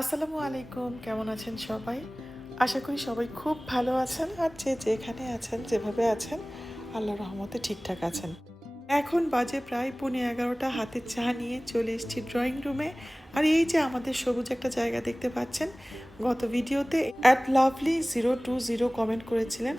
আসসালামু আলাইকুম, কেমন আছেন সবাই? আশা করি সবাই খুব ভালো আছেন আর যে যেখানে আছেন, যেভাবে আছেন আল্লাহ রহমতে ঠিকঠাক আছেন। এখন বাজে প্রায় পৌনে এগারোটা, হাতে চা নিয়ে চলে এসেছি ড্রয়িং রুমে আর এই যে আমাদের সবুজ একটা জায়গা দেখতে পাচ্ছেন, গত ভিডিওতে at lovely zero two zero comment করেছিলেন,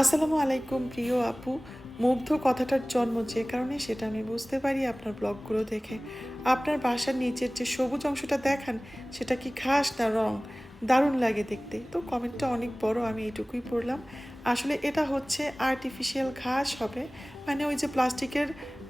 আসসালামু আলাইকুম প্রিয় আপু মুগ্ধ কথাটার জন্ম যে কারণে সেটা আমি বুঝতে পারি আপনার ব্লগগুলো দেখে। আপনার বাসার নিচের যে সবুজ অংশটা দেখান, সেটা কি ঘাস না রং? দারুণ লাগে দেখতে। তো কমেন্টটা অনেক বড়, আমি এটুকুই পড়লাম। আসলে এটা হচ্ছে আর্টিফিশিয়াল ঘাস হবে। মানে ওই যে প্লাস্টিকের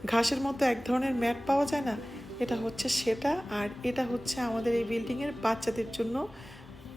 ঘাসের মতো এক ধরনের ম্যাট পাওয়া যায় না? এটা হচ্ছে সেটা, আর এটা হচ্ছে আমাদের এই বিল্ডিংয়ের বাচ্চাদের জন্য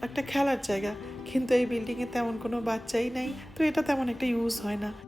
একটা খেলার জায়গা। কিন্তু এই বিল্ডিংয়ে তেমন কোনো বাচ্চাই নাই। তো এটা তেমন একটা ইউজ হয় না।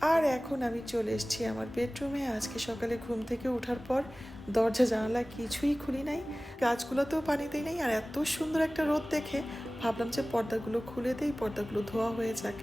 আর এখন আমি চলে এসেছি আমার বেডরুমে। আজকে সকালে ঘুম থেকে ওঠার পর দরজা, জানালা কিছুই খুলি নাই। গাছগুলোতেও পানি দিই নাই। আর এত সুন্দর একটা রোদ দেখে ভাবলাম যে পর্দাগুলো খুলে দেই, পর্দাগুলো ধোয়া হয়ে যাক।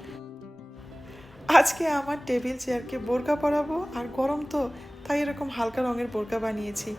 আজকে আমার টেবিল চেয়ারকে বোরকা পরাবো, আর গরম তো, তাই এরকম হালকা রঙের বোরকা বানিয়েছি।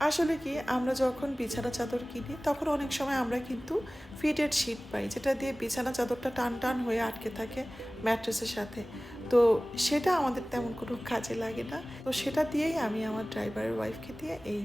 আসলে কি, আমরা যখন বিছানা চাদর কিনি, তখন অনেক সময় আমরা কিন্তু ফিটেড শিট পাই, যেটা দিয়ে বিছানা চাদরটা টান টান হয়ে আটকে থাকে ম্যাট্রেসের সাথে। তো সেটা আমাদের তেমন কোনো কাজে লাগে না। তো সেটা দিয়েই আমি আমার ড্রাইভারের ওয়াইফকে দিয়ে এই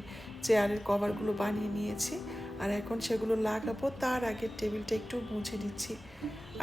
চেয়ারের কভারগুলো বানিয়ে নিয়েছি। আর এখন সেগুলো লাগাবো, তার আগে টেবিলটা একটু মুছে দিচ্ছি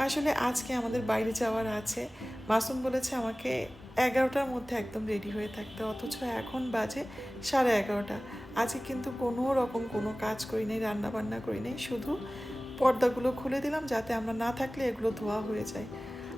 আসলে আজকে আমাদের বাইরে যাওয়ার আছে। মাসুম বলেছে আমাকে এগারোটার মধ্যে একদম রেডি হয়ে থাকতে, অথচ এখন বাজে সাড়ে এগারোটা। আজকে কিন্তু কোনো রকম কোনো কাজ করি নাই রান্না বান্না করি নাই, শুধু পর্দাগুলো খুলে দিলাম যাতে আমরা না থাকলে এগুলো ধোয়া হয়ে যায়।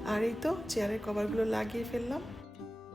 আর এই তো চেয়ারের কভারগুলো লাগিয়ে ফেললাম।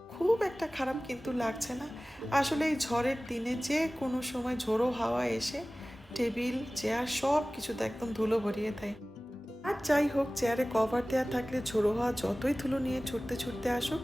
খুব একটা খারাপ কিন্তু লাগছে না। আসলে এই ঝড়ের দিনে যে কোনো সময় ঝোড়ো হাওয়া এসে টেবিল চেয়ার সব কিছুতে একদম ধুলো ভরিয়ে দেয়। আর যাই হোক চেয়ারে কভার দেওয়া থাকলে ঝোড়ো হাওয়া যতই ধুলো নিয়ে ছুটতে ছুটতে আসুক,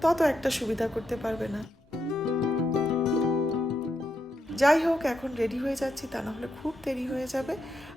তত একটা সুবিধা করতে পারবে না। যাই হোক, এখন রেডি হয়ে যাচ্ছি, তা না হলে খুব দেরি হয়ে যাবে।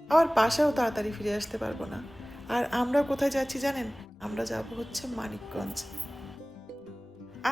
আবার বাসাও তাড়াতাড়ি ফিরে আসতে পারব না। আর আমরা কোথায় যাচ্ছি জানেন? আমরা যাব হচ্ছে মানিকগঞ্জ।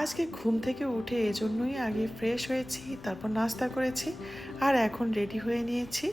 আজকে ঘুম থেকে উঠে এজন্যই আগে ফ্রেশ হয়েছি, তারপর নাস্তা করেছি, আর এখন রেডি হয়ে নিয়েছি।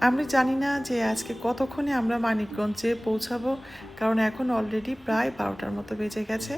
আমি জানি না যে আজকে কতক্ষণে আমরা মানিকগঞ্জে পৌঁছাবো, কারণ এখন অলরেডি প্রায় বারোটার মতো বেজে গেছে।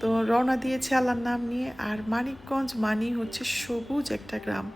তো রওনা দিয়েছি আল্লাহর নাম নিয়ে, আর মানিকগঞ্জ মানি হচ্ছে সবুজ একটা গ্রাম।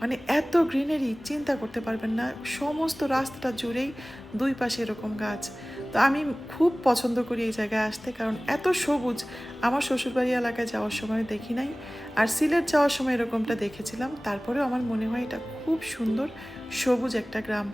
মানে এত গ্রিনারি চিন্তা করতে পারবেন না। সমস্ত রাস্তাটা জুড়েই দুই পাশে এরকম গাছ। তো আমি খুব পছন্দ করি এই জায়গায় আসতে কারণ এত সবুজ। আমার শ্বশুরবাড়ি এলাকায় যাওয়ার সময় দেখি নাই। আর সিলেট যাওয়ার সময় এরকমটা দেখেছিলাম। তারপরেও আমার মনে হয় এটা খুব সুন্দর, সবুজ একটা গ্রাম।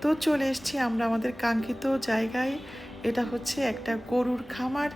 তো চলে এসেছি আমরা আমাদের কাঙ্ক্ষিত জায়গায়। এটা হচ্ছে একটা গরুর খামার।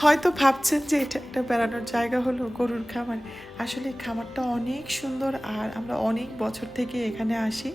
হয়তো ভাবছেন যে এটা একটা বেড়ানোর জায়গা হলো গরুর খামার। আসলে খামারটা অনেক সুন্দর আর আমরা অনেক বছর থেকে এখানে আসি।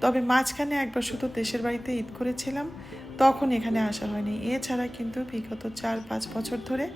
তবে মাঝখানে একবার শুধু দেশের বাড়িতে ঈদ করেছিলাম, তখন এখানে আসা হয়নি। এছাড়া কিন্তু বিগত চার পাঁচ বছর ধরে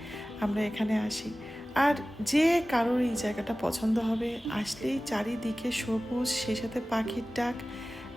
আমরা এখানে আসি। আর যে কারোর এই জায়গাটা পছন্দ হবে, আসলেই চারিদিকে সবুজ সেই সাথে পাখির ডাক।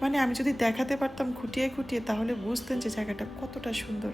মানে আমি যদি দেখাতে পারতাম খুঁটিয়ে খুঁটিয়ে, তাহলে বুঝতেন যে জায়গাটা কতটা সুন্দর।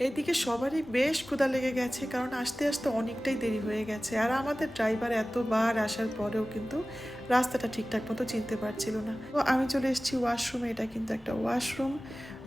এদিকে সবারই বেশ ক্ষুধা লেগে গেছে, কারণ আসতে আসতে অনেকটাই দেরি হয়ে গেছে। আর আমাদের ড্রাইভার এতবার আসার পরেও কিন্তু রাস্তাটা ঠিকঠাক মতো চিনতে পারছিল না। তো আমি চলে এসেছি ওয়াশরুমে, এটা কিন্তু একটা ওয়াশরুম।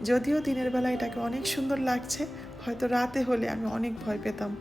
যদিও দিনের বেলা এটাকে অনেক সুন্দর লাগছে, হয়তো রাতে হলে আমি অনেক ভয় পেতাম।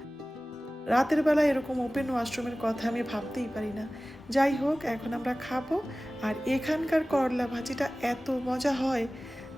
রাতের বেলা এরকম ওপেন ওয়াশরুমের কথা আমি ভাবতেই পারি না। যাই হোক, এখন আমরা খাব। আর এখানকার করলা ভাজিটা এত মজা হয়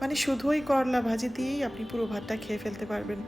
মানে শুধু ওই করলা ভাজি দিয়েই আপনি পুরো ভাতটা খেয়ে ফেলতে পারবেন।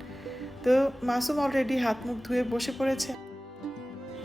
তো মাসুম অলরেডি হাত মুখ ধুয়ে বসে পড়েছে।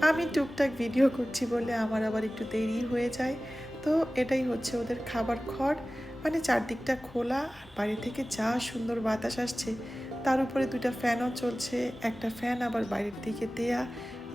আমি টুকটাক ভিডিও করছি বলে আমার আবার একটু দেরি হয়ে যায়। তো এটাই হচ্ছে ওদের খাবার খড়। মানে চারদিকটা খোলা, আর বাড়ি থেকে যা সুন্দর বাতাস আসছে, তার উপরে দুটা ফ্যানও চলছে, একটা ফ্যান আবার বাইরের দিকে দেয়া,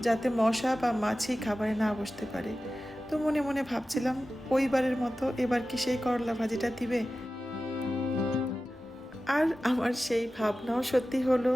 যাতে মশা বা মাছি খাবারে না বসতে পারে। তো মনে মনে ভাবছিলাম, ওইবারের মতো এবার কি সেই করলা ভাজিটা দিবে? আর আমার সেই ভাবনাও সত্যি হলো।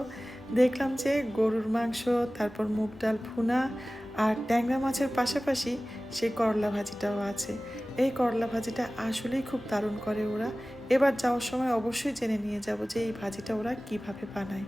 দেখলাম যে গরুর মাংস, তারপর মুগ ডাল, ভুনা আর ট্যাংরা মাছের পাশাপাশি সেই করলা ভাজিটাও আছে। এই করলা ভাজিটা আসলেই খুব দারুণ করে ওরা। এবার যাওয়ার সময় অবশ্যই জেনে নিয়ে যাব যে এই ভাজিটা ওরা কীভাবে বানায়।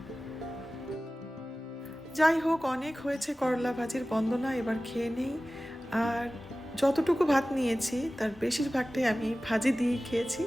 যাই হোক, অনেক হয়েছে করলা ভাজির বন্দনা, এবার খেয়ে নেই। আর যতটুকু ভাত নিয়েছি, তার বেশিরভাগটাই আমি ভাজি দিয়ে খেয়েছি।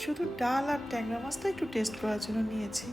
শুধু ডাল আর ট্যাংরা মাছটা একটু টেস্ট করার জন্য নিয়েছি।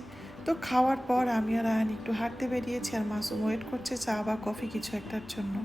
তো খাওয়ার পর আমি আর আয়ান একটু হাঁটতে বেরিয়েছি আর মাসুম ওয়েট করছে চা বা কফি কিছু একটার জন্য।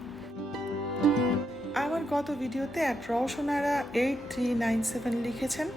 আমার গত ভিডিওতে এক Roshnara eight three nine seven লিখেছেন,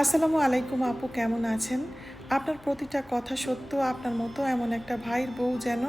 আসসালামু আলাইকুম আপু, কেমন আছেন? আপনার প্রতিটা কথা সত্য, আপনার মতো এমন একটা ভাইয়ের বউ যেন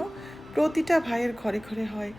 প্রতিটা ভাইয়ের ঘরে ঘরে হয়।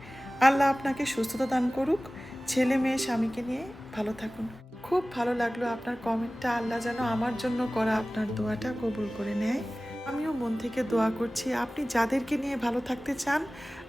আল্লাহ আপনাকে সুস্থতা দান করুক। ছেলে মেয়ে স্বামীকে নিয়ে ভালো থাকুন। খুব ভালো লাগল আপনার কমেন্টটা। আল্লাহ যেন আমার জন্য করা আপনার দোয়াটা কবুল করে নেয়। আমিও মন থেকে দোয়া করছি। আপনি যাদেরকে নিয়ে ভালো থাকতে চান,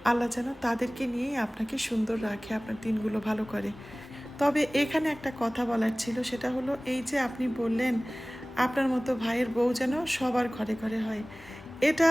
আল্লাহ যেন তাদেরকে নিয়েই আপনাকে সুন্দর রাখে, আপনার দিনগুলো ভালো করে। তবে এখানে একটা কথা বলার ছিল, সেটা হলো এই যে আপনি বললেন, আপনার মতো ভাইয়ের বউ যেন সবার ঘরে ঘরে হয়। এটা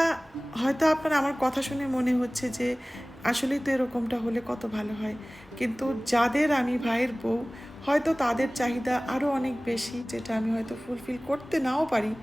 হয়তো আপনার, আমার কথা শুনে মনে হচ্ছে যে আসলেই তো এরকমটা হলে কত ভালো হয়। কিন্তু যাদের আমি ভাইয়ের বউ, হয়তো তাদের চাহিদা আরও অনেক বেশি, যেটা আমি হয়তো ফুলফিল করতে নাও পারি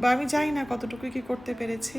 বা আমি জানি না কতটুকু কি করতে পেরেছি।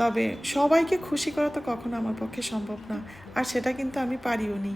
তবে সবাইকে খুশি করা তো কখনো আমার পক্ষে সম্ভব না, আর সেটা কিন্তু আমি পারিও নি।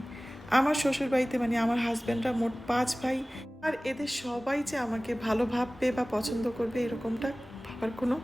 আমার শ্বশুরবাড়িতে মানে আমার হাজব্যান্ডরা মোট পাঁচ ভাই, আর এদের সবাই যে আমাকে ভালো ভাববে বা পছন্দ করবে এরকমটা ভাবার কোনো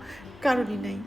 কারণই নেই।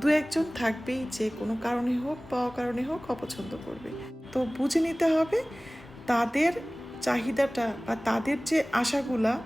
দু একজন থাকবেই, যে কোনো কারণে হোক বা অকারণে হোক অপছন্দ করবে। তো বুঝে নিতে হবে, তাদের চাহিদাটা বা তাদের যে আশাগুলা,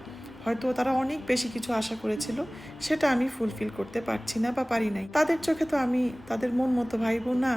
হয়তো তারা অনেক বেশি কিছু আশা করেছিল, সেটা আমি ফুলফিল করতে পারছি না বা পারি নাই। তাদের চোখে তো আমি তাদের মন মতো ভাইব না,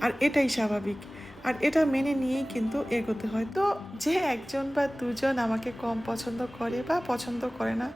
আর এটাই স্বাভাবিক। আর এটা মেনে নিয়েই কিন্তু এগোতে হয়। তো যে একজন বা দুজন আমাকে কম পছন্দ করে বা পছন্দ করে না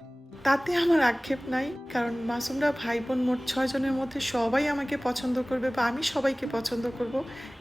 তাতে আমার আক্ষেপ নাই, কারণ মাসুমরা ভাই বোন মোট ছয় জনের মধ্যে সবাই আমাকে পছন্দ করবে বা আমি সবাইকে পছন্দ করব,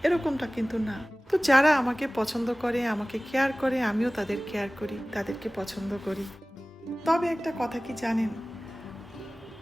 এরকমটা কিন্তু না। তো যারা আমাকে পছন্দ করে, আমাকে কেয়ার করে, আমিও তাদের কেয়ার করি, তাদেরকে পছন্দ করি। তবে একটা কথা কি জানেন?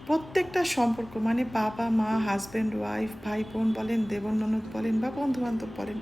প্রত্যেকটা সম্পর্ক মানে বাবা, মা হাজব্যান্ড ওয়াইফ ভাই বোন বলেন দেবর ননদ বলেন বা বন্ধু বান্ধব বলেন,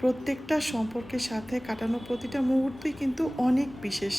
প্রত্যেকটা সম্পর্কের সাথে কাটানো প্রতিটা মুহূর্তই কিন্তু অনেক বিশেষ।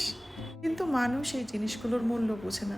কিন্তু মানুষ এই জিনিসগুলোর মূল্য বোঝে না।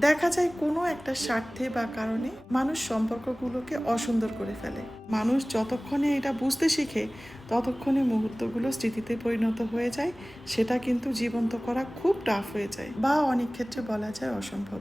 দেখা যায় কোনো একটা স্বার্থে বা কারণে মানুষ সম্পর্কগুলোকে অসুন্দর করে ফেলে। মানুষ যতক্ষণে এটা বুঝতে শিখে, ততক্ষণে মুহূর্তগুলো স্মৃতিতে পরিণত হয়ে যায়, সেটা কিন্তু জীবন্ত করা খুব টাফ হয়ে যায় বা অনেক ক্ষেত্রে বলা যায় অসম্ভব।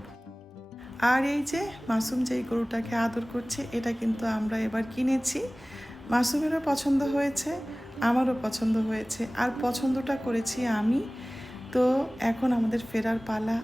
আর এই যে মাসুম যেই গরুটাকে আদর করছে, এটা কিন্তু আমরা এবার কিনেছি। মাসুমেরও পছন্দ হয়েছে, আমারও পছন্দ হয়েছে। আর পছন্দটা করেছি আমি। তো এখন আমাদের ফেরার পালা।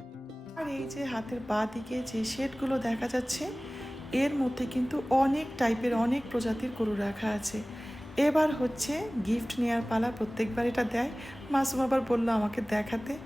আর এই যে হাতের বাঁ দিকে যে শেডগুলো দেখা যাচ্ছে, এর মধ্যে কিন্তু অনেক টাইপের অনেক প্রজাতির গরু রাখা আছে। এবার হচ্ছে গিফট নেওয়ার পালা, প্রত্যেকবার এটা দেয়। মাসুম আবার বলল আমাকে দেখাতে।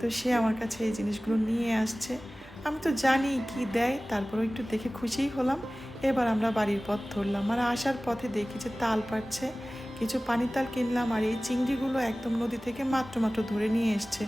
তো সে আমার কাছে এই জিনিসগুলো নিয়ে আসছে। আমি তো জানি কি দেয়, তারপরেও একটু দেখে খুশিই হলাম। এবার আমরা বাড়ির পথ ধরলাম। আর আসার পথে দেখি যে তাল পাচ্ছে কিছু পানি তাল কিনলাম আর এই চিংড়িগুলো একদম নদী থেকে মাত্র মাত্র ধরে নিয়ে এসছে।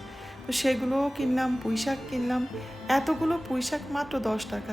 তো সেগুলোও কিনলাম, পুঁইশাক কিনলাম। এতগুলো পুঁইশাক মাত্র দশ টাকা।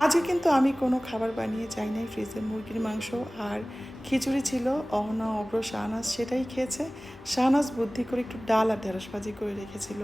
আজকে কিন্তু আমি কোনো খাবার বানিয়ে যাই নাই, ফ্রিজে মুরগির মাংস আর খিচুড়ি ছিল, অহনা, অগ্র, শাহনাজ সেটাই খেয়েছে। শাহনাজ বুদ্ধি করে একটু ডাল আর ঢেঁড়স ভাজি করে রেখেছিল।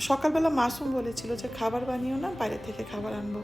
সকালবেলা মাসুম বলেছিল যে, খাবার বানিও না, বাইরে থেকে খাবার আনব।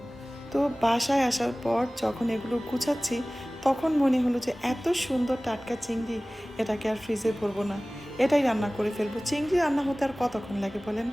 তো বাসায় আসার পর যখন এগুলো গুছাচ্ছি তখন মনে হলো যে এত সুন্দর টাটকা চিংড়ি এটাকে আর ফ্রিজে ভরবো না। এটাই রান্না করে ফেলব। চিংড়ি রান্না হতে আর কতক্ষণ লাগে বলেন?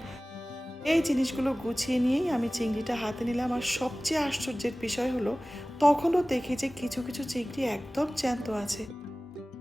এই জিনিসগুলো গুছিয়ে নিয়েই আমি চিংড়িটা হাতে নিলাম আর সবচেয়ে আশ্চর্যের বিষয় হলো, তখনও দেখি যে কিছু কিছু চিংড়ি একদম জ্যান্ত আছে।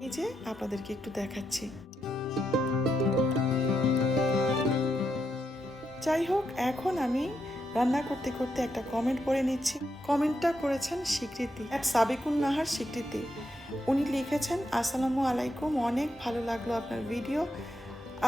এই যে আপনাদেরকে একটু দেখাচ্ছি। যাই হোক, এখন আমি রান্না করতে করতে একটা কমেন্ট পড়ে নিচ্ছি। কমেন্টটা করেছেন স্বীকৃতি অ্যাট সাবিকুন নাহার স্বীকৃতি। উনি লিখেছেন, আসসালামু আলাইকুম, অনেক ভালো লাগল আপনার ভিডিও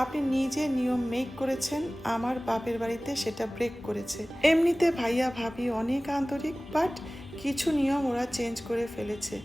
আপনি নিজে নিয়ম মেক করেছেন, আমার বাপের বাড়িতে সেটা ব্রেক করেছে। এমনিতে ভাইয়া, ভাবি অনেক আন্তরিক বাট কিছু নিয়ম ওরা চেঞ্জ করে ফেলেছে।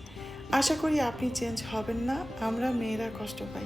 আশা করি আপনি চেঞ্জ হবেন না, আমরা মেয়েরা কষ্ট পাই।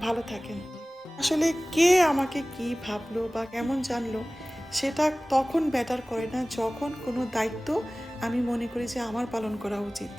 ভালো থাকেন। আসলে কে আমাকে কি ভাবলো বা কেমন জানলো সেটা তখন ব্যাটার করে না, যখন কোনো দায়িত্ব আমি মনে করি যে আমার পালন করা উচিত।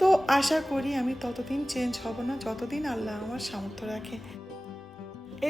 তো আশা করি আমি ততদিন চেঞ্জ হব না, যতদিন আল্লাহ আমার সামর্থ্য রাখে।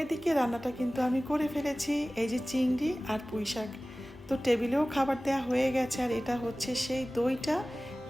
এদিকে রান্নাটা কিন্তু আমি করে ফেলেছি, এই যে চিংড়ি আর পুঁই শাক। তো টেবিলেও খাবার দেওয়া হয়ে গেছে আর এটা হচ্ছে সেই দইটা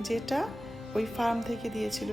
যেটা ওই ফার্ম থেকে দিয়েছিল।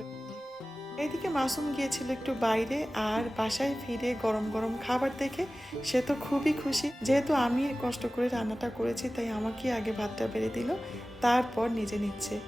এইদিকে মাসুম গিয়েছিল একটু বাইরে আর বাসায় ফিরে গরম গরম খাবার দেখে সে তো খুবই খুশি। যেহেতু আমি কষ্ট করে রান্নাটা করেছি, তাই আমাকে আগে ভাতটা বেড়ে দিল, তারপর নিজে নিচ্ছে।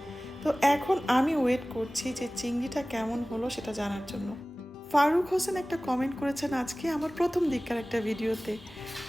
তো এখন আমি ওয়েট করছি যে চিংড়িটা কেমন হলো সেটা জানার জন্য। ফারুক হোসেন একটা কমেন্ট করেছেন আজকে আমার প্রথম দিককার একটা ভিডিওতে।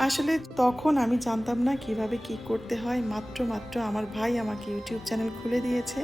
আসলে তখন আমি জানতাম না কীভাবে কি করতে হয়, মাত্র মাত্র আমার ভাই আমাকে ইউটিউব চ্যানেল খুলে দিয়েছে।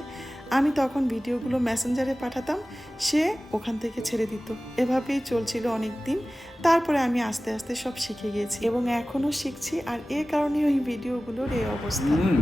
আমি তখন ভিডিওগুলো মেসেঞ্জারে পাঠাতাম, সে ওখান থেকে ছেড়ে দিত। এভাবেই চলছিল অনেক দিন তারপরে আমি আস্তে আস্তে সব শিখে গিয়েছি এবং এখনও শিখছি আর এ কারণে ওই ভিডিওগুলোর এই অবস্থা। 음.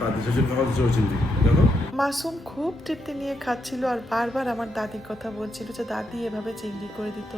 দাদি শ্বশুর খাওয়া চলছিল দেখো। মাসুম খুব তৃপ্তি নিয়ে খাচ্ছিল আর বারবার আমার দাদির কথা বলছিল যে, দাদি এভাবে চিংড়ি করে দিত।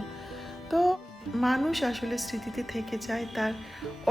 তো মানুষ আসলে স্মৃতিতে থেকে যায় তার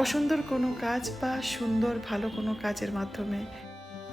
অসুন্দর কোনো কাজ বা সুন্দর ভালো কোনো কাজের মাধ্যমে।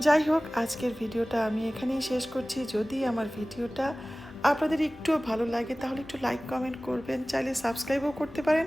যাই হোক, আজকের ভিডিওটা আমি এখানেই শেষ করছি। যদি আমার ভিডিওটা আপনাদের একটুও ভালো লাগে, তাহলে একটু লাইক, কমেন্ট করবেন। চাইলে সাবস্ক্রাইবও করতে পারেন।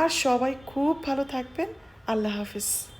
আর সবাই খুব ভালো থাকবেন। আল্লাহ হাফিজ।